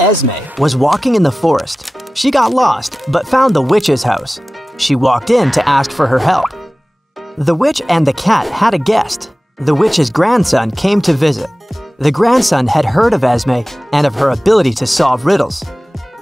Esme was walking in the forest. She got lost, but found the witch's house. She walked in to ask for her help. The witch and the cat had a guest. The witch's grandson came to visit. The grandson had heard of Esme and of her ability to solve riddles.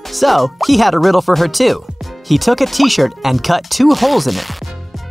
So, he had a riddle for her too. He took a t-shirt and cut two holes in it.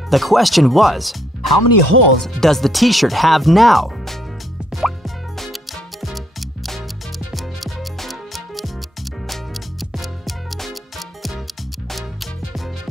The question was, how many holes does the t-shirt have now?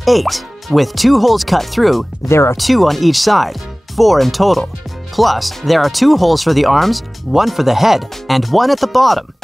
8. With two holes cut through, there are two on each side, 4 in total. Plus, there are two holes for the arms, one for the head, and one at the bottom.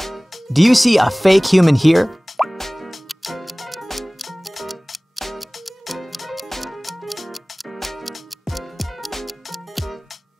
Do you see a fake human here?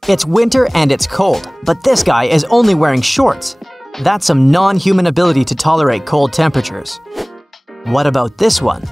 It's winter and it's cold, but this guy is only wearing shorts. That's some non-human ability to tolerate cold temperatures. What about this one?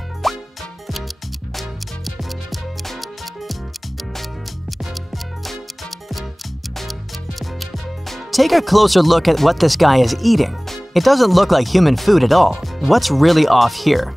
Take a closer look at what this guy is eating. It doesn't look like human food at all. What's really off here?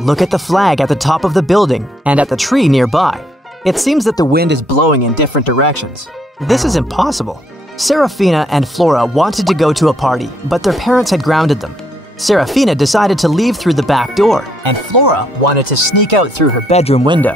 Look at the flag at the top of the building and at the tree nearby. It seems that the wind is blowing in different directions. This is impossible. Serafina and Flora wanted to go to a party, but their parents had grounded them. Serafina decided to leave through the back door, and Flora wanted to sneak out through her bedroom window.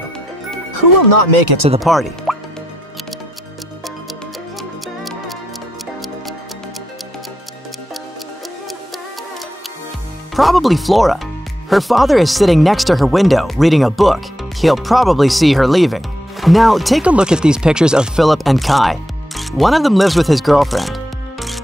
Who will not make it to the party? Probably Flora. Her father is sitting next to her window, reading a book. He'll probably see her leaving. Now, take a look at these pictures of Philip and Kai. One of them lives with his girlfriend.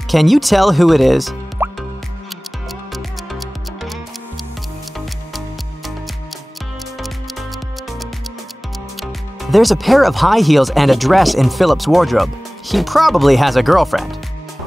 Can you tell who it is? There's a pair of high heels and a dress in Philip's wardrobe. He probably has a girlfriend.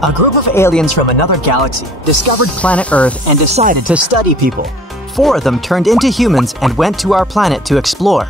A group of aliens from another galaxy discovered planet Earth and decided to study people. Four of them turned into humans and went to our planet to explore.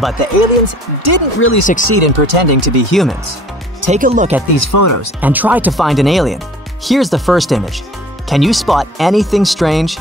But the aliens didn't really succeed in pretending to be humans. Take a look at these photos and try to find an alien. Here's the first image. Can you spot anything strange?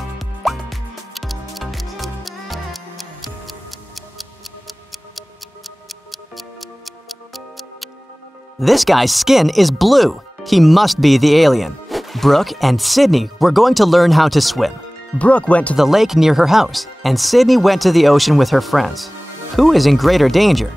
This guy's skin is blue. He must be the alien. Brooke and Sydney were going to learn how to swim. Brooke went to the lake near her house, and Sydney went to the ocean with her friends. Who is in greater danger?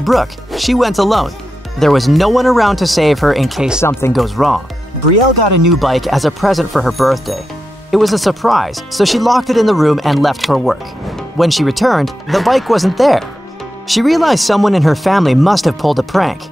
Brooke, she went alone. There was no one around to save her in case something goes wrong. Brielle got a new bike as a present for her birthday, it was a surprise, so she locked it in the room and left for work. When she returned, the bike wasn't there. She realized someone in her family must have pulled a prank.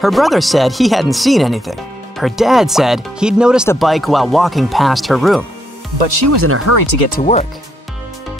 Her brother said he hadn't seen anything. Her dad said he'd noticed a bike while walking past her room, but she was in a hurry to get to work.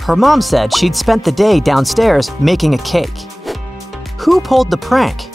Her mom said she'd spent the day downstairs making a cake. Who pulled the prank?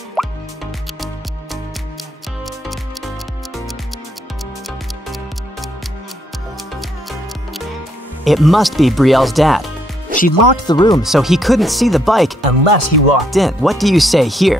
It must be Brielle's dad. She locked the room so he couldn't see the bike unless he walked in. What do you say here?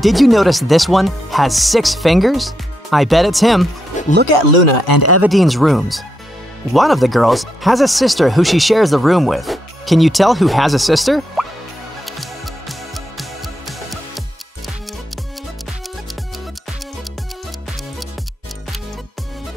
Did you notice this one has six fingers? I bet it's him. Look at Luna and Evadine's rooms. One of the girls has a sister who she shares the room with. Can you tell who has a sister?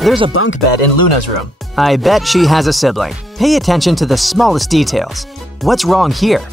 There's a bunk bed in Luna's room. I bet she has a sibling. Pay attention to the smallest details. What's wrong here?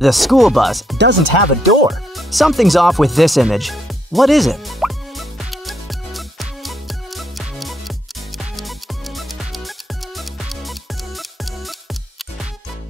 The school bus doesn't have a door. Something's off with this image. What is it?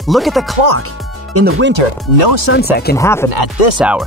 Look at the clock. In the winter, no sunset can happen at this hour.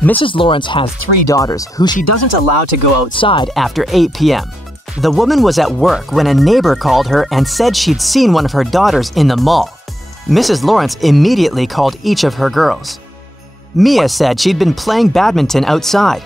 Mrs. Lawrence has three daughters who she doesn't allow to go outside after 8 p.m. The woman was at work when a neighbor called her and said she'd seen one of her daughters in the mall. Mrs. Lawrence immediately called each of her girls. Mia said she'd been playing badminton outside.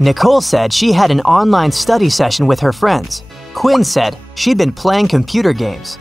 Nicole said she had an online study session with her friends. Quinn said she'd been playing computer games.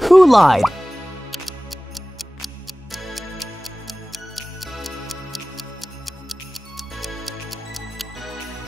Who lied?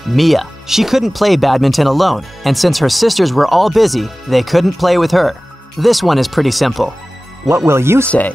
Mia. She couldn't play badminton alone, and since her sisters were all busy, they couldn't play with her. This one is pretty simple. What will you say?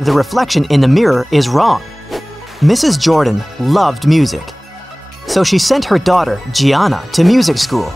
The reflection in the mirror is wrong. Mrs. Jordan loved music. So she sent her daughter, Gianna, to music school.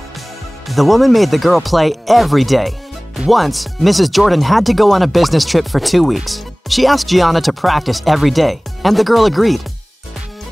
The woman made the girl play every day. Once, Mrs. Jordan had to go on a business trip for two weeks. She asked Gianna to practice every day, and the girl agreed.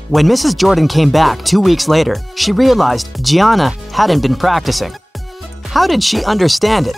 When Mrs. Jordan came back two weeks later, she realized Gianna hadn't been practicing. How did she understand it?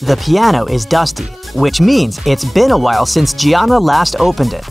The piano is dusty, which means it's been a while since Gianna last opened it.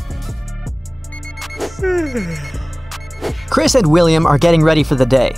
Chris and William are getting ready for the day.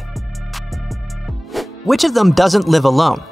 Which of them doesn't live alone?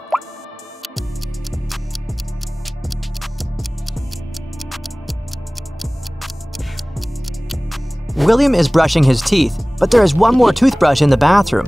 William is brushing his teeth, but there is one more toothbrush in the bathroom.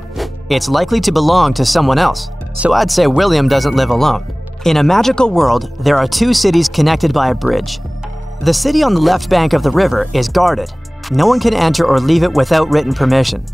It's likely to belong to someone else, so I'd say William doesn't live alone. In a magical world, there are two cities connected by a bridge. The city on the left bank of the river is guarded. No one can enter or leave it without written permission.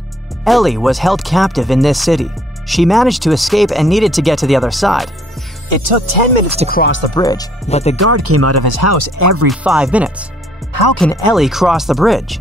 Ellie was held captive in this city. She managed to escape and needed to get to the other side. It took 10 minutes to cross the bridge, but the guard came out of his house every 5 minutes. How can Ellie cross the bridge?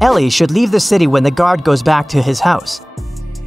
Ellie should leave the city when the guard goes back to his house.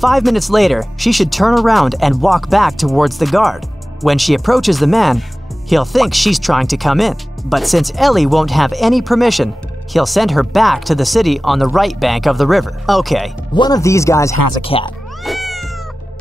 Five minutes later, she should turn around and walk back towards the guard. When she approaches the man, he'll think she's trying to come in. But since Ellie won't have any permission, he'll send her back to the city on the right bank of the river. Okay, one of these guys has a cat.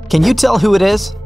Can you tell who it is?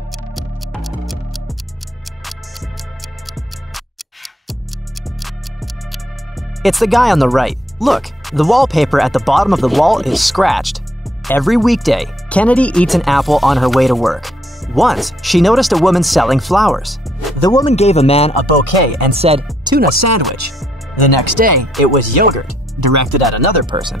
It's the guy on the right. Look, the wallpaper at the bottom of the wall is scratched. Every weekday, Kennedy eats an apple on her way to work. Once, she noticed a woman selling flowers. The woman gave a man a bouquet and said, tuna sandwich. The next day, it was yogurt, directed at another person.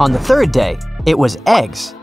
On the third day, it was eggs.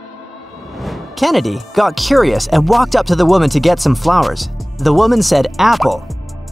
Kennedy got curious and walked up to the woman to get some flowers. The woman said apple.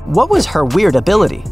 What was her weird ability?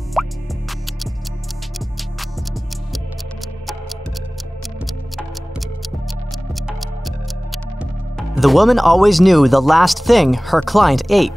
The woman always knew the last thing her client ate.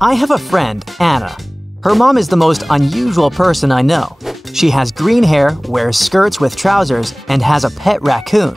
I have a friend, Anna. Her mom is the most unusual person I know. She has green hair, wears skirts with trousers, and has a pet raccoon.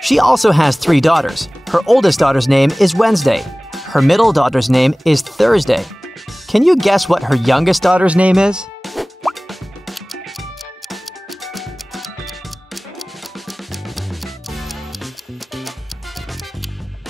She also has three daughters. Her oldest daughter's name is Wednesday. Her middle daughter's name is Thursday. Can you guess what her youngest daughter's name is?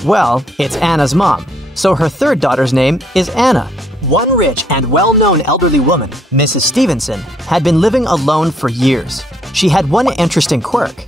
Well, it's Anna's mom, so her third daughter's name is Anna. One rich and well known elderly woman, Mrs. Stevenson, had been living alone for years. She had one interesting quirk.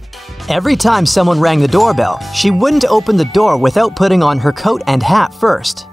Every time someone rang the doorbell, she wouldn't open the door without putting on her coat and hat first.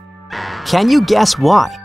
Can you guess why?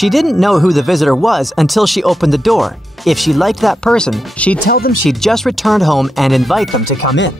She didn't know who the visitor was until she opened the door. If she liked that person, she'd tell them she'd just returned home and invite them to come in.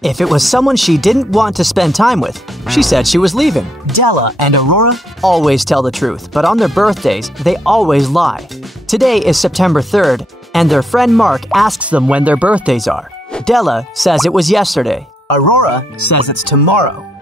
If it was someone she didn't want to spend time with, she said she was leaving. Della and Aurora always tell the truth, but on their birthdays, they always lie. Today is September 3rd, and their friend Mark asks them when their birthdays are. Della says it was yesterday. Aurora says it's tomorrow.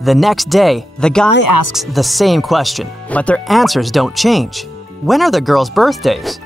The next day, the guy asks the same question, but their answers don't change. When are the girls' birthdays?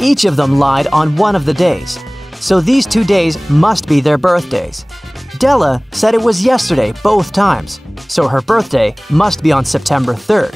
Each of them lied on one of the days, so these two days must be their birthdays. Della said it was yesterday both times, so her birthday must be on September 3rd.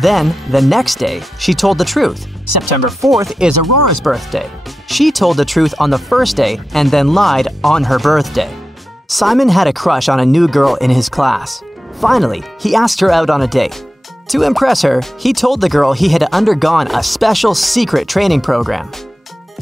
Then, the next day, she told the truth. September 4th is Aurora's birthday. She told the truth on the first day and then lied on her birthday. Simon had a crush on a new girl in his class. Finally, he asked her out on a date. To impress her, he told the girl he had undergone a special secret training program.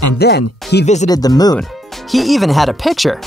And then he visited the moon. He even had a picture.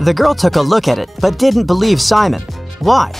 The girl took a look at it but didn't believe Simon. Why?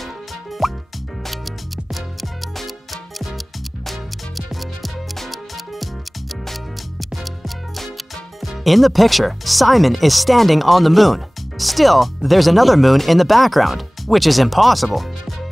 In the picture, Simon is standing on the moon. Still, there's another moon in the background, which is impossible.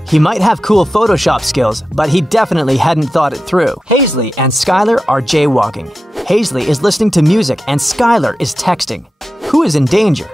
He might have cool Photoshop skills, but he definitely hadn't thought it through. Hazley and Skylar are jaywalking. Hazley is listening to music and Skylar is texting. Who is in danger?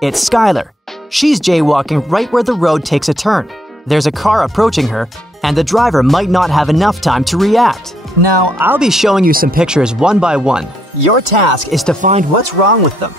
It's Skylar. She's jaywalking right where the road takes a turn. There's a car approaching her, and the driver might not have enough time to react. Now, I'll be showing you some pictures one by one. Your task is to find what's wrong with them.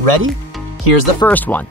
Ready? Here's the first one.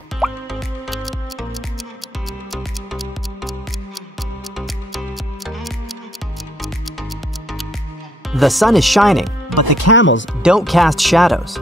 The sun is shining, but the camels don't cast shadows.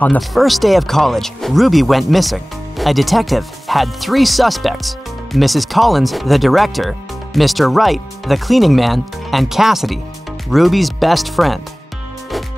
On the first day of college, Ruby went missing. A detective had three suspects Mrs. Collins, the director, Mr. Wright, the cleaning man, and Cassidy, Ruby's best friend.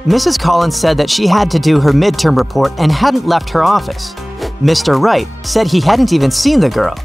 Mrs. Collins said that she had to do her midterm report and hadn't left her office. Mr. Wright said he hadn't even seen the girl.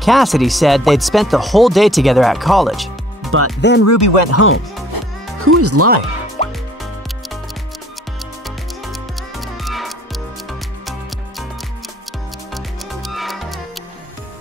Cassidy said they'd spent the whole day together at college. But then Ruby went home. Who is lying?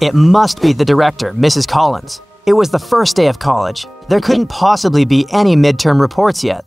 It must be the director, Mrs. Collins. It was the first day of college. There couldn't possibly be any midterm reports yet.